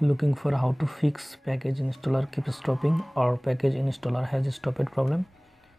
looking for how to fix package installer keep stopping or package installer has stopped problem.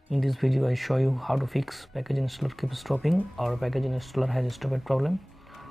In this video i show you how to fix package installer keep stopping or package installer has stopped problem.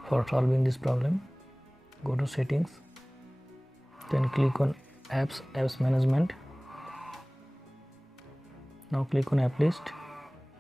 For solving this problem go to settings then click on apps apps management. Now click on app list.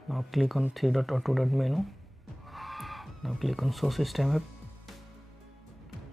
Now click on three dot or two dot menu. Now click on show system app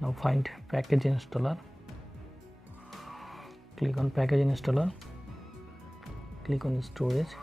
now find package installer. Click on package installer. Click on storage.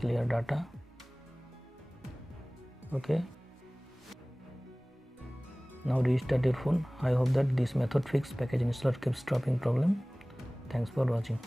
Clear data. Okay. Now restart your phone. I hope that this method fix package installer keeps dropping problem. Thanks for watching